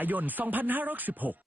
ายน 2516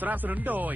สนับสนุนโดย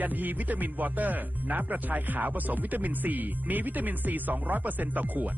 ยันฮีวิตามินวอเตอร์ น้ำกระชายขาวผสมวิตามินซี มีวิตามินซี 200%ต่อขวด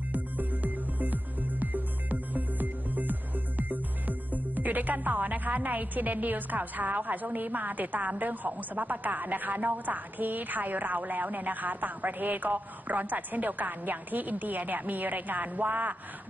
อยู่ด้วยกันต่อนะคะในทีเด็นดิวส์ข่าวเช้าค่ะ ช่วงนี้มาติดตามเรื่องของสภาพอากาศนะคะ นอกจากที่ไทยเราแล้วเนี่ยนะคะ ต่างประเทศก็ร้อนจัดเช่นเดียวกัน อย่างที่อินเดียเนี่ยมีรายงานว่า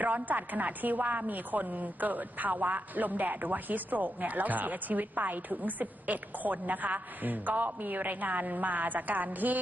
ร้อนจัดขณะที่ว่ามีคนเกิดภาวะลมแดดหรือว่าฮิสโตรกเนี่ยแล้วครับเสียชีวิตไปถึง 11 คนนะคะอืมก็มีรายงานมาจากการที่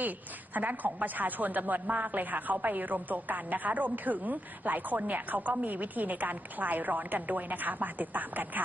ทางด้านของประชาชนจำนวนมากเลยค่ะเขาไปรวมตัวกันนะคะ รวมถึงหลายคนเนี่ยเขาก็มีวิธีในการคลายร้อนกันด้วยนะคะ มาติดตามกันค่ะ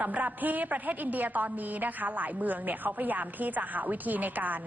สำหรับที่ประเทศอินเดียตอนนี้นะคะ หลายเมืองเนี่ยเขาพยายามที่จะหาวิธีในการ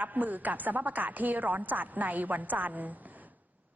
รับมือกับสภาพอากาศที่ร้อนจัดในวันจันทร์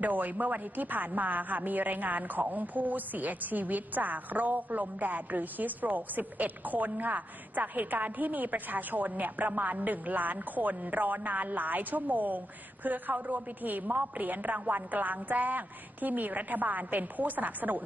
โดยเมื่อวันอาทิตย์ที่ผ่านมาค่ะมีรายงานของผู้เสียชีวิตจากโรคลมแดดหรือฮิสโตรก 11 คนค่ะ จากเหตุการณ์ที่มีประชาชนเนี่ยประมาณ 1 ล้านคน รอนานหลายชั่วโมง เพื่อเข้าร่วมพิธีมอบเหรียญรางวัลกลางแจ้ง ที่มีรัฐบาลเป็นผู้สนับสนุน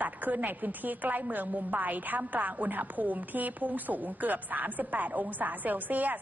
จัดขึ้นในพื้นที่ใกล้เมืองมุมไบท่ามกลางอุณหภูมิที่พุ่งสูงเกือบ 38 องศาเซลเซียส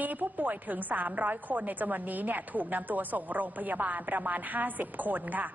มีผู้ป่วยถึง 300 คนในจำนวนนี้เนี่ยถูกนำตัวส่งโรงพยาบาลประมาณ 50 คนค่ะ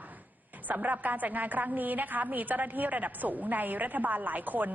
สำหรับการจัดงานครั้งนี้นะคะ มีเจ้าหน้าที่ระดับสูงในรัฐบาลหลายคน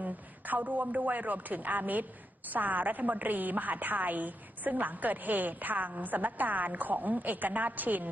เข้าร่วมด้วยรวมถึงอามิตรชารัฐมนตรี มหาดไทย ซึ่งหลังเกิดเหตุทางสำนักงานของเอกนาถชิน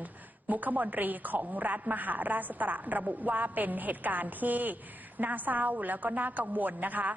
มุขมนตรีของรัฐมหาราชตระระบุว่าเป็นเหตุการณ์ที่น่าเศร้าแล้วก็น่ากังวลนะคะ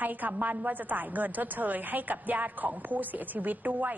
ให้คำมั่นว่าจะจ่ายเงินชดเชย ให้กับญาติของผู้เสียชีวิตด้วย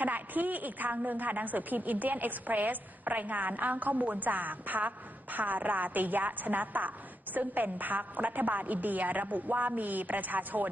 ขณะที่อีกทางหนึ่งค่ะหนังสือพิมพ์อินเดียนเอ็กซ์เพรสรายงานอ้างข้อมูลจากพักพาราติยะชนะตะ ซึ่งเป็นพักรัฐบาลอินเดียระบุว่ามีประชาชน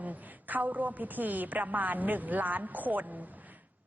เข้าร่วมพิธีประมาณ 1 ล้านคน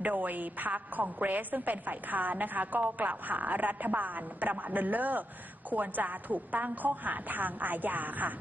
โดยพักคองเกรส ซึ่งเป็นฝ่ายค้านนะคะ ก็กล่าวหารัฐบาลประมาทเลินเล่อควรจะถูกตั้งข้อหาทางอาญาค่ะ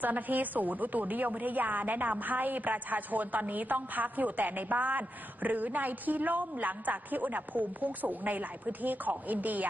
เจ้าหน้าที่ศูนย์อุตุนิยมวิทยาแนะนำให้ประชาชนตอนนี้ต้องพักอยู่แต่ในบ้าน หรือในที่ล่มหลังจากที่อุณหภูมิพุ่งสูงในหลายพื้นที่ของอินเดีย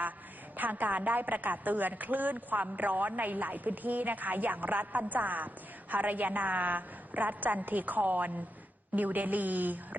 ทางการได้ประกาศเตือนคลื่นความร้อนในหลายพื้นที่นะคะ อย่างรัฐปัญจาบฮารยานา รัฐจันทีคอน นิวเดลี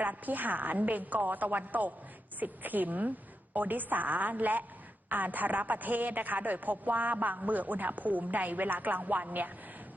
รัฐพิหาร เบงกอลตะวันตก สิกขิม โอดิสาและอานธรประเทศนะคะ โดยพบว่าบางเมืองอุณหภูมิในเวลากลางวันเนี่ย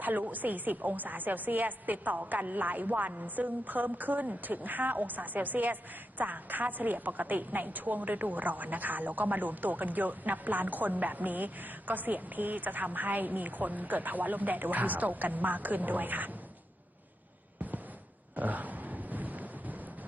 ทะลุ 40 องศาเซลเซียส ติดต่อกันหลายวัน ซึ่งเพิ่มขึ้นถึง 5 องศาเซลเซียส จากค่าเฉลี่ยปกติในช่วงฤดูร้อนนะคะ แล้วก็มารวมตัวกันเยอะนับล้านคนแบบนี้ ก็เสี่ยงที่จะทำให้มีคนเกิดภาวะลมแดดหรือว่าฮิสโตรกกันมากขึ้นด้วยค่ะ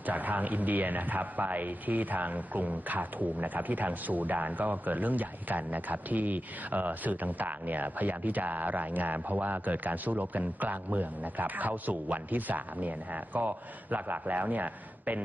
จากทางอินเดียนะครับไปที่ทางกรุงคาทูมนะครับที่ทางซูดานก็เกิดเรื่องใหญ่กันนะครับที่เอ่อสื่อต่างๆเนี่ยพยายามที่จะรายงาน เพราะว่าเกิดการสู้รบกันกลางเมืองนะครับค่ะเข้าสู่วันที่3เนี่ยนะฮะก็หลักๆแล้วเนี่ยเป็น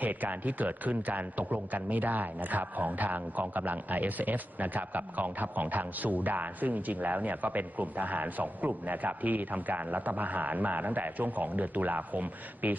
เหตุการณ์ที่เกิดขึ้นการตกลงกันไม่ได้นะครับของทางกองกำลัง ISF นะครับกับกองทัพของทางซูดาน ซึ่งจริงๆแล้วเนี่ยก็เป็นกลุ่มทหาร 2 กลุ่มนะครับที่ทำการรัฐประหารมาตั้งแต่ช่วงของเดือนตุลาคมปี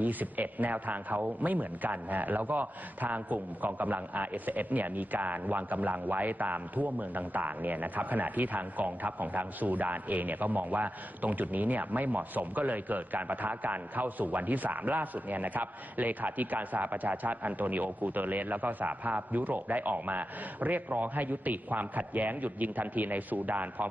2021 แนวทางเขาไม่เหมือนกันนะฮะแล้วก็ทางกลุ่มกองกำลัง RSF เนี่ยมีการวางกำลังไว้ตามทั่วเมืองต่างๆเนี่ยนะครับขณะที่ทางกองทัพของทางซูดานเองเนี่ยก็มองว่าตรงจุดนี้เนี่ยไม่เหมาะสมก็เลยเกิดการประทะกันเข้าสู่วันที่ 3 ล่าสุดเนี่ยนะครับเลขาธิการสหประชาชาติอันโตนิโอกูเตเรสแล้วก็สหภาพยุโรปได้ออกมา เรียกร้องให้ยุติความขัดแย้งหยุดยิงทันทีในซูดานพร้อม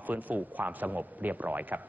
ฟื้นฟูความสงบเรียบร้อยครับ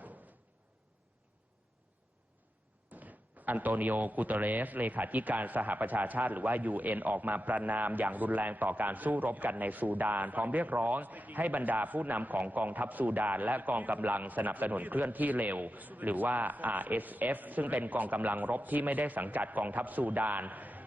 อันโตนิโอ กูเตเรส เลขาธิการสหประชาชาติ หรือว่า UN ออกมาประนามอย่างรุนแรงต่อการสู้รบกันในซูดาน พร้อมเรียกร้องให้บรรดาผู้นำของกองทัพซูดาน และกองกำลังสนับสนุนเคลื่อนที่เร็ว หรือว่า RSF ซึ่งเป็นกองกำลังรบที่ไม่ได้สังกัดกองทัพซูดาน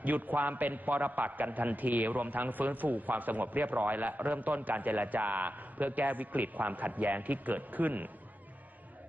หยุดความเป็นปรปักษ์กันทันที รวมทั้งฟื้นฟูความสงบเรียบร้อย และเริ่มต้นการเจรจา เพื่อแก้วิกฤตความขัดแย้งที่เกิดขึ้น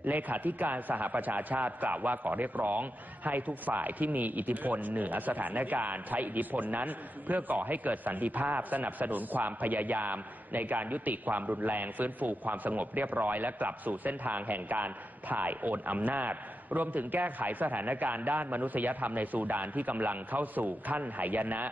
เลขาธิการสหประชาชาติกล่าวว่าขอเรียกร้อง ให้ทุกฝ่ายที่มีอิทธิพลเหนือสถานการณ์ใช้อิทธิพลนั้น เพื่อก่อให้เกิดสันติภาพ สนับสนุนความพยายาม ในการยุติความรุนแรง ฟื้นฟูความสงบเรียบร้อย และกลับสู่เส้นทางแห่งการถ่ายโอนอำนาจ รวมถึงแก้ไขสถานการณ์ด้านมนุษยธรรมในซูดานที่กำลังเข้าสู่ขั้นหายนะ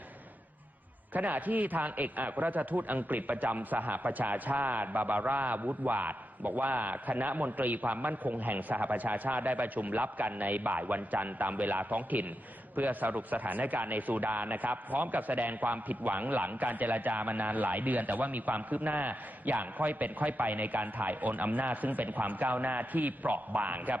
ขณะที่ทางเอกอัครราชทูตอังกฤษประจำสหประชาชาติบาบาร่าวูดวาดบอกว่าคณะมนตรีความมั่นคงแห่งสหประชาชาติได้ประชุมลับกันในบ่ายวันจันทร์ตามเวลาท้องถิ่น เพื่อสรุปสถานการณ์ในซูดานนะครับ พร้อมกับแสดงความผิดหวังหลังการเจรจามานานหลายเดือน แต่ว่ามีความคืบหน้าอย่างค่อยเป็นค่อยไปในการถ่ายโอนอำนาจ ซึ่งเป็นความก้าวหน้าที่เปราะบางครับ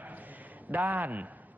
ด้าน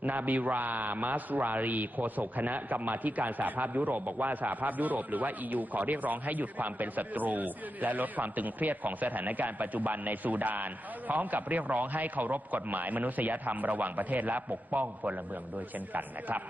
นาบิรามาสรารีโฆษกคณะกรรมาธิการสหภาพยุโรปบอกว่าสหภาพยุโรปหรือว่า EU ขอเรียกร้องให้หยุดความเป็นศัตรู และลดความตึงเครียดของสถานการณ์ปัจจุบันในซูดาน พร้อมกับเรียกร้องให้เคารพกฎหมายมนุษยธรรมระหว่างประเทศและปกป้องพลเมืองด้วยเช่นกันนะครับ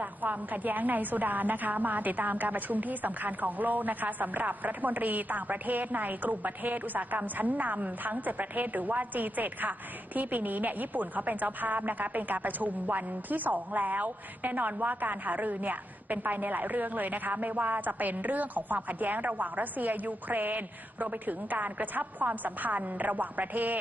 จากความขัดแย้งในสุดานนะคะ มาติดตามการประชุมที่สำคัญของโลกนะคะสำหรับรัฐมนตรีต่างประเทศในกลุ่มประเทศอุตสาหกรรมชั้นนำทั้ง 7 ประเทศหรือว่า G7 ค่ะ ที่ปีนี้เนี่ยญี่ปุ่นเขาเป็นเจ้าภาพนะคะ เป็นการประชุมวันที่ 2 แล้ว แน่นอนว่าการหารือเนี่ยเป็นไปในหลายเรื่องเลยนะคะ ไม่ว่าจะเป็นเรื่องของความขัดแย้งระหว่างรัสเซียยูเครนรวมไปถึงการกระชับความสัมพันธ์ระหว่างประเทศ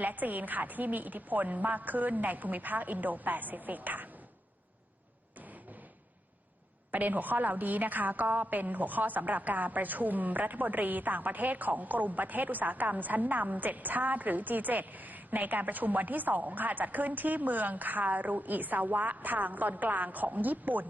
และจีนค่ะที่มีอิทธิพลมากขึ้นในภูมิภาคอินโดแปซิฟิกค่ะ ประเด็นหัวข้อเหล่านี้นะคะ ก็เป็นหัวข้อสำหรับการประชุมรัฐมนตรีต่างประเทศของกลุ่มประเทศอุตสาหกรรม ชั้นนำ7ชาติหรือ G7 ในการประชุมวันที่ 2 ค่ะ จัดขึ้นที่เมืองคารุอิซาวะทางตอนกลางของญี่ปุ่น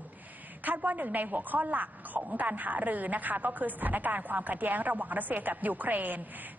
คาดว่าหนึ่งในหัวข้อหลักของการหารือนะคะ ก็คือสถานการณ์ความขัดแย้งระหว่างรัสเซียกับยูเครน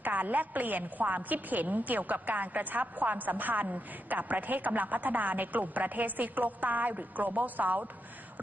การแลกเปลี่ยนความคิดเห็นเกี่ยวกับการกระชับความสัมพันธ์ กับประเทศกำลังพัฒนาในกลุ่มประเทศซีกโลกใต้หรือ global south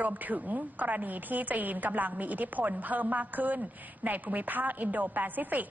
รวมถึงกรณีที่จีนกำลังมีอิทธิพลเพิ่มมากขึ้น ในภูมิภาคอินโดแปซิฟิก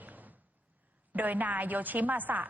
โดยนายโยชิมาสะ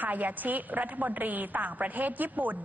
ฮายาชิ รัฐมนตรีต่างประเทศญี่ปุ่น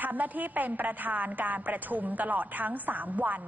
ทำหน้าที่เป็นประธานการประชุมตลอดทั้ง 3 วัน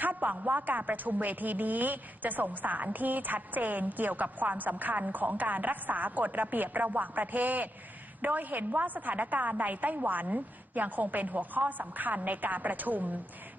คาดหวังว่าการประชุมเวทีนี้จะส่งสารที่ชัดเจนเกี่ยวกับความสำคัญของการรักษากฎระเบียบระหว่างประเทศ โดยเห็นว่าสถานการณ์ในไต้หวันยังคงเป็นหัวข้อสำคัญในการประชุม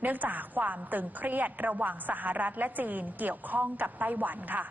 เนื่องจากความตึงเครียดระหว่างสหรัฐและจีนเกี่ยวข้องกับไต้หวันค่ะ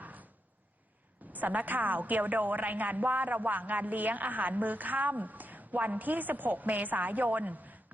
สำนักข่าวเกียวโดรายงานว่าระหว่างงานเลี้ยงอาหารมื้อค่ำ วันที่ 16 เมษายน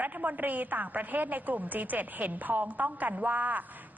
รัฐมนตรีต่างประเทศในกลุ่ม G7 เห็นพ้องต้องกันว่า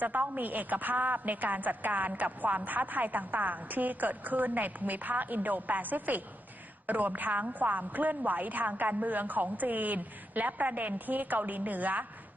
จะต้องมีเอกภาพในการจัดการกับความท้าทายต่างๆ ที่เกิดขึ้นในภูมิภาคอินโดแปซิฟิกรวมทั้งความเคลื่อนไหวทางการเมืองของจีน และประเด็นที่เกาหลีเหนือ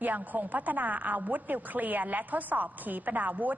ยังคงพัฒนาอาวุธนิวเคลียร์และทดสอบขีปนาวุธ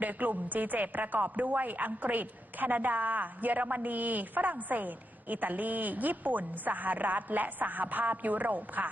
โดยกลุ่ม G7 ประกอบด้วยอังกฤษ แคนาดา เยอรมนี ฝรั่งเศสอิตาลี ญี่ปุ่น สหรัฐ และสหภาพยุโรปค่ะ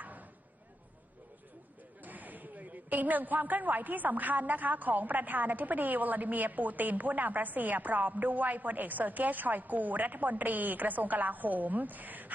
อีกหนึ่งความเคลื่อนไหวที่สำคัญนะคะของประธานาธิบดีวลาดิเมียร์ปูติน ผู้นำรัสเซียพร้อมด้วยพลเอกเซอร์เกย์ชอยกู รัฐมนตรีกระทรวงกลาโหม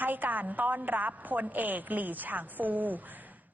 ให้การต้อนรับพลเอกหลี่ฉางฟู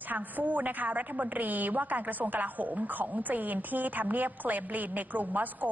ชางฟู่นะคะ รัฐมนตรีว่าการกระทรวงกลาโหมของจีนที่ทำเนียบเคลมลินในกรุงมอสโก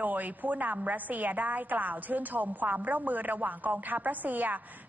โดยผู้นำรัสเซียได้กล่าวชื่นชมความร่วมมือระหว่างกองทัพรัสเซีย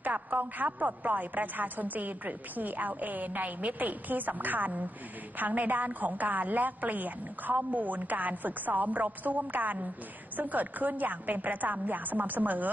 กับกองทัพปลดปล่อยประชาชนจีนหรือ PLA ในมิติที่สำคัญ ทั้งในด้านของการแลกเปลี่ยนข้อมูลการฝึกซ้อมรบร่วมกัน ซึ่งเกิดขึ้นอย่างเป็นประจำอย่างสม่ำเสมอ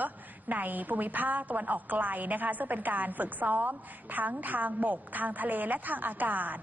ในภูมิภาคตะวันออกไกลนะคะ ซึ่งเป็นการฝึกซ้อม ทั้งทางบกทางทะเลและทางอากาศ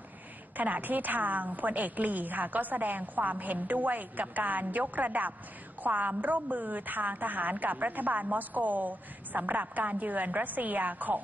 ขณะที่ทางพลเอกหลีค่ะ ก็แสดงความเห็นด้วยกับการยกระดับ ความร่วมมือทางทหารกับรัฐบาลมอสโกสำหรับการเยือนรัสเซียของ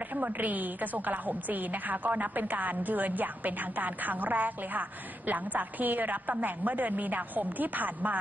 รัฐมนตรีกระทรวงกลาโหมจีนนะคะ ก็นับเป็นการเยือนอย่างเป็นทางการครั้งแรกเลยค่ะ หลังจากที่รับตำแหน่งเมื่อเดือนมีนาคมที่ผ่านมา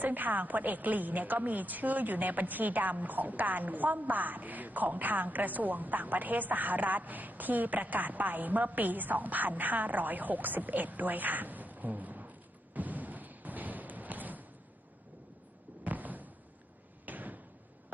ซึ่งทางพลเอกหลี่เนี่ยก็มีชื่ออยู่ในบัญชีดำของการคว่ำบาตรของทางกระทรวงต่างประเทศสหรัฐที่ประกาศไปเมื่อปี 2561 ด้วยค่ะ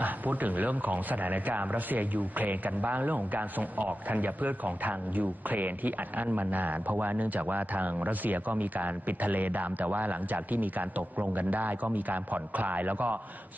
อะพูดถึงเรื่องของสถานการณ์รัสเซียยูเครนกันบ้างเรื่องของการส่งออกธัญพืชของทางยูเครนที่อัดอั้นมานาน เพราะว่าเนื่องจากว่าทางรัสเซียก็มีการปิดทะเลดำแต่ว่าหลังจากที่มีการตกลงกันได้ ก็มีการผ่อนคลาย แล้วก็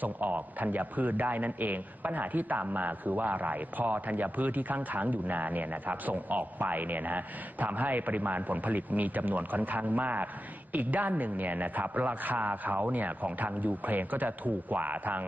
ส่งออกธัญพืชได้นั่นเอง ปัญหาที่ตามมาคือว่าอะไรพอธัญพืชที่ค้างค้างอยู่นานเนี่ยนะครับส่งออกไปเนี่ยนะฮะทำให้ปริมาณผลผลิตมีจำนวนค่อนข้างมาก อีกด้านหนึ่งเนี่ยนะครับราคาเขาเนี่ยของทางยูเครนก็จะถูกกว่าทาง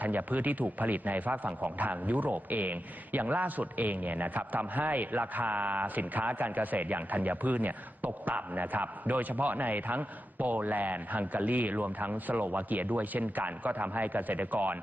ธัญพืชที่ถูกผลิตในฝากฝั่งของทางยุโรปเอง อย่างล่าสุดเองเนี่ยนะครับทำให้ราคาสินค้าการเกษตรอย่างธัญพืชเนี่ยตกต่ำนะครับ โดยเฉพาะในทั้ง โปแลนด์ฮังการีรวมทั้งสโลวาเกียด้วยเช่นกัน ก็ทำให้เกษตรกร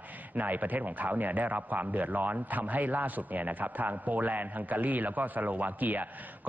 ในประเทศของเขาเนี่ยได้รับความเดือดร้อนทำให้ล่าสุดเนี่ยนะครับทางโปแลนด์ฮังการีแล้วก็สโลวาเกีย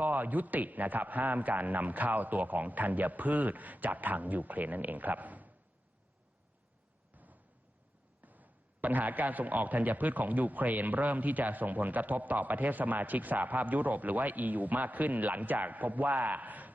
ก็ยุตินะครับห้ามการนำเข้าตัวของธัญพืชจากทางยูเครนนั่นเองครับปัญหาการส่งออกธัญพืชของยูเครน เริ่มที่จะส่งผลกระทบต่อประเทศสมาชิกสหภาพยุโรปหรือว่า EU มากขึ้น หลังจากพบว่า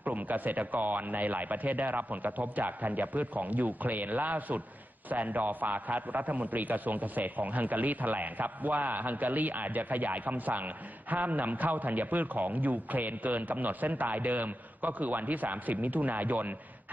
กลุ่มเกษตรกรในหลายประเทศได้รับผลกระทบจากธัญพืชของยูเครนล่าสุดแซนดอร์ฟาคัสรัฐมนตรีกระทรวงเกษตรของฮังการีแถลงครับ ว่าฮังการีอาจจะขยายคำสั่ง ห้ามนำเข้าธัญพืชของยูเครนเกินกำหนดเส้นตายเดิม ก็คือวันที่ 30 มิถุนายน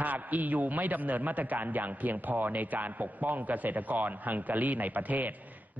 หาก EU ไม่ดำเนินมาตรการอย่างเพียงพอในการปกป้องเกษตรกรฮังการีในประเทศ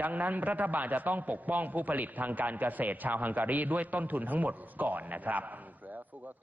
ดังนั้นรัฐบาลจะต้องปกป้องผู้ผลิตทางการเกษตรชาวฮังการีด้วยต้นทุนทั้งหมดก่อนนะครับ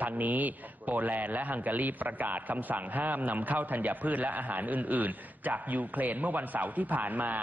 ทางนี้โปแลนด์และฮังการีประกาศคำสั่งห้ามนำเข้าธัญพืชและอาหารอื่น ๆ จากยูเครนเมื่อวันเสาร์ที่ผ่านมา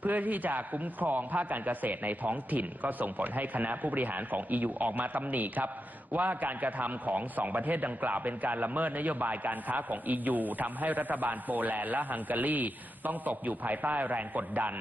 เพื่อที่จะคุ้มครองภาคการเกษตรในท้องถิ่น ก็ส่งผลให้คณะผู้บริหารของ EU ออกมาตำหนิครับ ว่าการกระทำของสองประเทศดังกล่าวเป็นการละเมิดนโยบายการค้าของ EU ทำให้รัฐบาลโปแลนด์และฮังการีต้องตกอยู่ภายใต้แรงกดดัน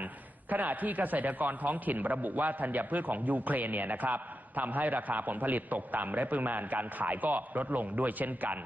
ขณะที่เกษตรกรท้องถิ่นระบุว่าธัญพืชของยูเครนเนี่ยนะครับ ทำให้ราคาผลผลิตตกต่ำและปริมาณการขายก็ลดลงด้วยเช่นกัน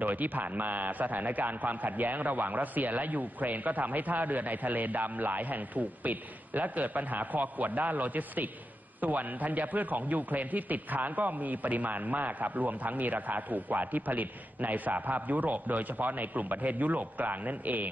โดยที่ผ่านมาสถานการณ์ความขัดแย้งระหว่างรัสเซียและยูเครนก็ทำให้ท่าเรือในทะเลดำหลายแห่งถูกปิด และเกิดปัญหาคอขวดด้านโลจิสติกส์ส่วนธัญพืชของยูเครนที่ติดค้างก็มีปริมาณมากครับ รวมทั้งมีราคาถูกกว่าที่ผลิตในสหภาพยุโรป โดยเฉพาะในกลุ่มประเทศยุโรปกลางนั่นเอง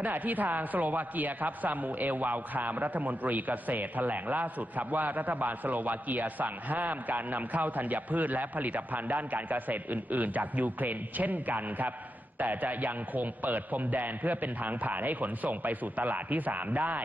ขณะที่ทางสโลวาเกียครับซามูเอลวาลคาม รัฐมนตรีเกษตรแถลงล่าสุดครับว่ารัฐบาลสโลวาเกียสั่งห้ามการนำเข้าธัญพืชและผลิตภัณฑ์ด้านการเกษตรอื่น ๆ จากยูเครนเช่นกันครับ แต่จะยังคงเปิดพรมแดนเพื่อเป็นทางผ่านให้ขนส่งไปสู่ตลาดที่ 3 ได้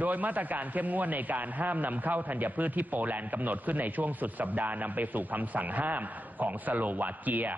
โดยมาตรการเข้มงวดในการห้ามนำเข้าธัญพืชที่โปแลนด์กำหนดขึ้นในช่วงสุดสัปดาห์นำไปสู่คำสั่งห้ามของสโลวาเกีย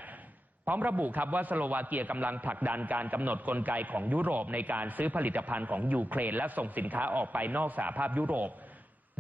พร้อมระบุครับว่าสโลวาเกียกำลังผลักดันการกำหนดกลไกของยุโรปในการซื้อผลิตภัณฑ์ของยูเครน และส่งสินค้าออกไปนอกสหภาพยุโรป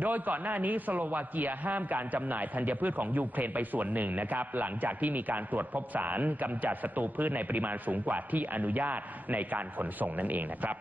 โดยก่อนหน้านี้สโลวาเกียห้ามการจำหน่ายธัญพืชของยูเครนไปส่วนหนึ่งนะครับหลังจากที่มีการตรวจพบสารกำจัดศัตรูพืชในปริมาณสูงกว่าที่อนุญาตในการขนส่งนั่นเองนะครับ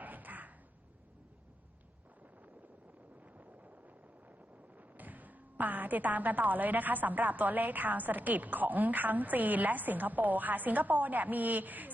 มาติดตามกันต่อเลยนะคะสำหรับตัวเลขทางเศรษฐกิจของทั้งจีนและสิงคโปร์ค่ะ สิงคโปร์เนี่ยมี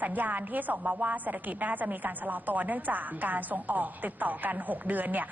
สัญญาณที่ส่งมาว่าเศรษฐกิจน่าจะมีการชะลอตัวเนื่องจากการส่งออกติดต่อกัน 6 เดือนเนี่ย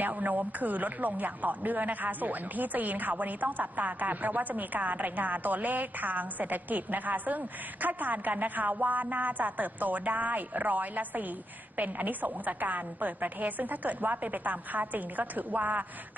แนวโน้มคือลดลงอย่างต่อเนื่องนะคะ ส่วนที่จีนค่ะวันนี้ต้องจับตากันเพราะว่าจะมีการรายงานตัวเลขทางเศรษฐกิจนะคะ ซึ่งคาดการณ์กันนะคะว่าน่าจะเติบโตได้ร้อยละสี่เป็นอันนิสงจากการเปิดประเทศ ซึ่งถ้าเกิดว่าเป็นไปตามค่าจริงนี่ก็ถือว่า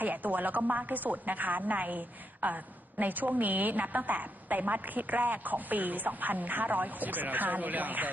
ขยายตัวแล้วก็มากที่สุดนะคะในเอ่อในช่วงนี้นับตั้งแต่ไตรมาสที่แรกของปี 2565เลยด้วยค่ะ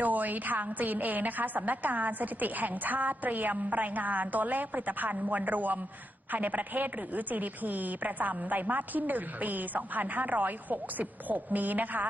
โดยทางจีนเองนะคะสำนักงานสถิติแห่งชาติเตรียมรายงานตัวเลขผลิตภัณฑ์มวลรวม ภายในประเทศหรือ GDP ประจำไตรมาสที่ 1 ปี 2566 นี้นะคะ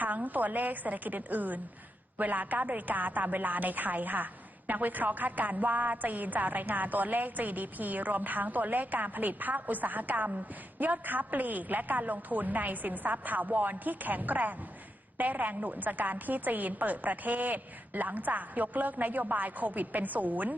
ทั้งตัวเลขเศรษฐกิจอื่น ๆ เวลา9นาฬิกาตามเวลาในไทยค่ะ นักวิเคราะห์คาดการณ์ว่าจีนจะรายงานตัวเลข GDP รวมทั้งตัวเลขการผลิตภาคอุตสาหกรรม ยอดค้าปลีก และการลงทุนในสินทรัพย์ถาวรที่แข็งแกร่ง ได้แรงหนุนจากการที่จีนเปิดประเทศ หลังจากยกเลิกนโยบายโควิดเป็นศูนย์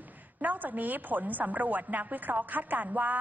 นอกจากนี้ผลสำรวจนักวิเคราะห์คาดการณ์ว่า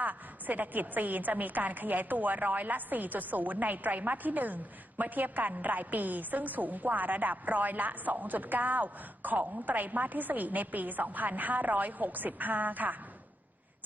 เศรษฐกิจจีนจะมีการขยายตัวร้อยละ 4.0 ในไตรมาสที่ 1 เมื่อเทียบกันรายปี ซึ่งสูงกว่าระดับร้อยละ 2.9 ของไตรมาสที่ 4 ในปี 2565 ค่ะ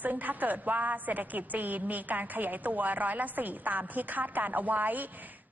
ซึ่งถ้าเกิดว่าเศรษฐกิจจีนมีการขยายตัวร้อยละ4ตามที่คาดการเอาไว้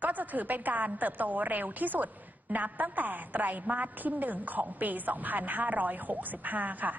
ก็จะถือเป็นการเติบโตเร็วที่สุด นับตั้งแต่ไตรมาสที่ 1 ของปี 2565 ค่ะ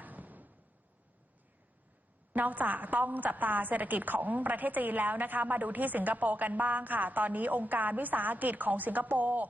นอกจากต้องจับตาเศรษฐกิจของประเทศจีนแล้วนะคะ มาดูที่สิงคโปร์กันบ้างค่ะ ตอนนี้องค์การวิสาหกิจของสิงคโปร์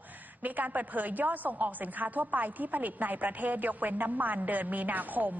มีการเปิดเผยยอดส่งออกสินค้าทั่วไปที่ผลิตในประเทศยกเว้นน้ำมันเดือนมีนาคม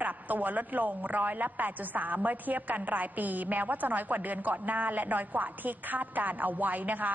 ปรับตัวลดลงร้อยละ 8.3 เมื่อเทียบกันรายปี แม้ว่าจะน้อยกว่าเดือนก่อนหน้า และน้อยกว่าที่คาดการเอาไว้นะคะ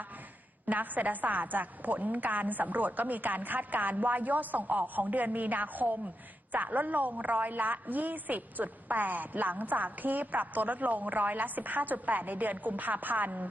นักเศรษฐศาสตร์จากผลการสำรวจก็มีการคาดการณ์ว่ายอดส่งออกของเดือนมีนาคม จะลดลงร้อยละ 20.8 หลังจากที่ปรับตัวลดลงร้อยละ 15.8 ในเดือนกุมภาพันธ์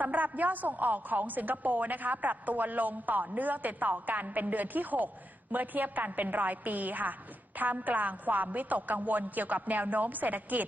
สำหรับยอดส่งออกของสิงคโปร์นะคะ ปรับตัวลงต่อเนื่องติดต่อกันเป็นเดือนที่ 6 เมื่อเทียบกันเป็นรายปีค่ะท่ามกลางความวิตกกังวลเกี่ยวกับแนวโน้มเศรษฐกิจ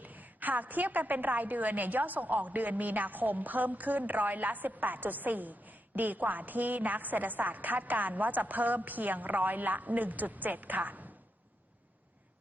หากเทียบกันเป็นรายเดือนเนี่ยยอดส่งออกเดือนมีนาคมเพิ่มขึ้นร้อยละ 18.4 ดีกว่าที่นักเศรษฐศาสตร์คาดการณ์ว่าจะเพิ่มเพียงร้อยละ 1.7 ค่ะ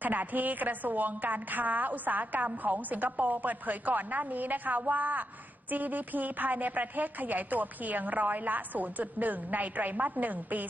ขณะที่กระทรวงการค้าอุตสาหกรรมของสิงคโปร์เปิดเผยก่อนหน้านี้นะคะว่า GDP ภายในประเทศขยายตัวเพียงร้อยละ 0.1 ในไตรมาส 1 ปี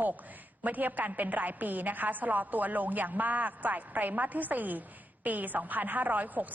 2566 เมื่อเทียบกันเป็นรายปีนะคะชะลอตัวลงอย่างมากจากไตรมาสที่ 4 ปี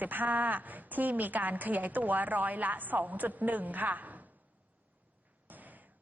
2565 ที่มีการขยายตัวร้อยละ 2.1 ค่ะ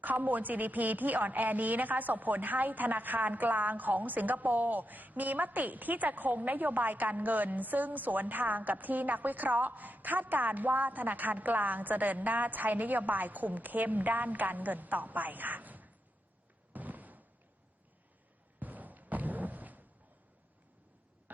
ข้อมูล GDP ที่อ่อนแอนี้นะคะส่งผลให้ธนาคารกลางของสิงคโปร์มีมติที่จะคงนโยบายการเงิน ซึ่งสวนทางกับที่นักวิเคราะห์ คาดการว่าธนาคารกลางจะเดินหน้าใช้นโยบายคุมเข้มด้านการเงินต่อไปค่ะ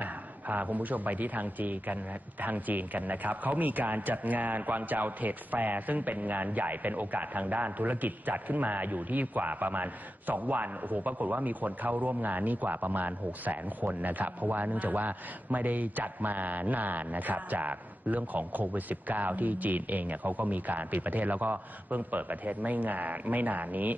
อ่า พาคุณผู้ชมไปที่ทางจีนกันนะทางจีนกันนะครับเขามีการจัดงานกวางเจาเทรดแฟร์ซึ่งเป็นงานใหญ่เป็นโอกาสทางด้านธุรกิจจัดขึ้นมาอยู่ที่กว่าประมาณ 2 วันโอ้โหปรากฏว่ามีคนเข้าร่วมงานนี่กว่าประมาณ 6 0 0 0 0 0 คนนะครับ เพราะว่าเนื่องจากว่าไม่ได้จัดมานานนะครับจาก เรื่องของโควิด -19 ที่จีนเองเนี่ยเขาก็มีการปิดประเทศแล้วก็เพิ่งเปิดประเทศไม่งานไม่นานนี้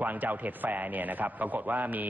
กวางเจาเทรดแฟร์เนี่ยนะครับปรากฏว่ามี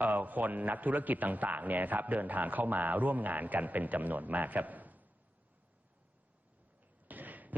เอ่อคนนักธุรกิจต่างๆเนี่ยนะครับเดินทางเข้ามาร่วมงานกันเป็นจำนวนมากครับ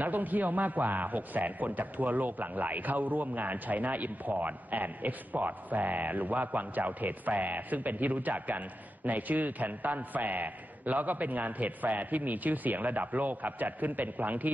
นักท่องเที่ยวมากกว่า 600,000 คนจากทั่วโลกหลั่งไหลเข้าร่วมงาน China Import and Export Fair หรือว่ากวางเจาเทรดแฟร์ซึ่งเป็นที่รู้จักกันในชื่อ Canton Fair แล้วก็เป็นงานเทรดแฟร์ที่มีชื่อเสียงระดับโลกครับ จัดขึ้นเป็นครั้งที่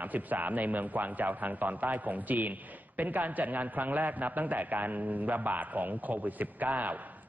133 ในเมืองกวางเจาทางตอนใต้ของจีน เป็นการจัดงานครั้งแรกนับตั้งแต่การระบาดของโควิด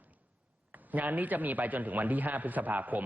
-19 งานนี้จะมีไปจนถึงวันที่ 5 พฤษภาคม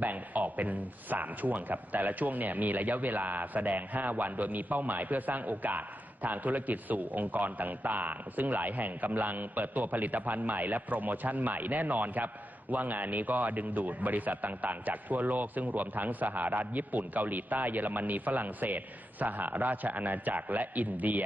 แบ่งออกเป็น 3 ช่วงครับ แต่ละช่วงเนี่ยมีระยะเวลาแสดง 5 วัน โดยมีเป้าหมายเพื่อสร้างโอกาสทางธุรกิจสู่องค์กรต่างๆ ซึ่งหลายแห่งกำลังเปิดตัวผลิตภัณฑ์ใหม่และโปรโมชั่นใหม่แน่นอนครับ ว่างานนี้ก็ดึงดูดบริษัทต่างๆ จากทั่วโลก ซึ่งรวมทั้งสหรัฐญี่ปุ่นเกาหลีใต้เยอรมนีฝรั่งเศส สหราชอาณาจักรและอินเดีย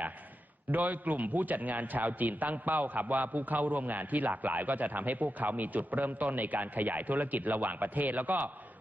โดยกลุ่มผู้จัดงานชาวจีนตั้งเป้าครับว่าผู้เข้าร่วมงานที่หลากหลาย ก็จะทำให้พวกเขามีจุดเริ่มต้นในการขยายธุรกิจระหว่างประเทศ แล้วก็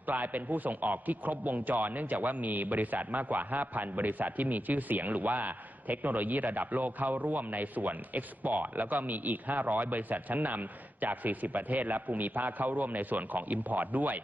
กลายเป็นผู้ส่งออกที่ครบวงจร เนื่องจากว่ามีบริษัทมากกว่า 5,000 บริษัทที่มีชื่อเสียง หรือว่าเทคโนโลยีระดับโลกเข้าร่วมในส่วนเอ็กซ์พอร์ตแล้วก็มีอีก 500 บริษัทชั้นนำ จาก 40 ประเทศและภูมิภาคเข้าร่วมในส่วนของ Import ด้วย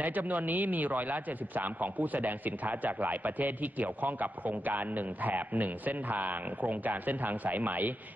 ในจำนวนนี้มีร้อยละ 73 ของผู้แสดงสินค้าจากหลายประเทศที่เกี่ยวข้องกับโครงการ 1 แถบ 1 เส้นทาง โครงการเส้นทางสายไหม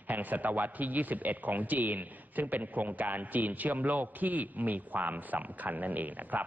แห่งศตวรรษที่ 21 ของจีน ซึ่งเป็นโครงการจีนเชื่อมโลกที่มีความสำคัญนั่นเองนะครับ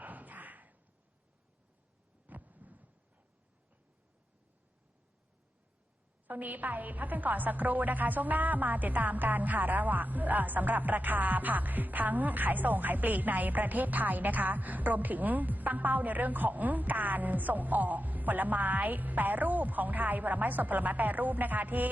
ช่วงนี้ไปพักกันก่อนสักครู่นะคะ ช่วงหน้ามาติดตามกันค่ะระหว่างสำหรับราคาผักทั้งขายส่งขายปลีกในประเทศไทยนะคะ รวมถึงตั้งเป้าในเรื่องของการส่งออกผลไม้ แปรรูปของไทยผลไม้สดผลไม้แปรรูปนะคะ ที่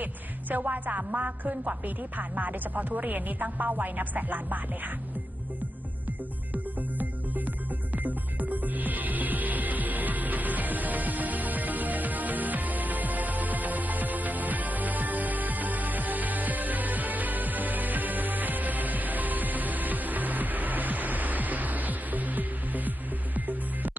เชื่อว่าจะมากขึ้นกว่าปีที่ผ่านมาโดยเฉพาะทุเรียนนี้ตั้งเป้าไว้นับแสนล้านบาทเลยค่ะ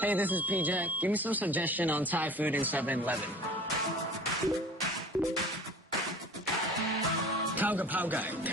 Hey, this is PJ. Give me some suggestion on Thai food in 7-Eleven. ข้าวกะเพราไก่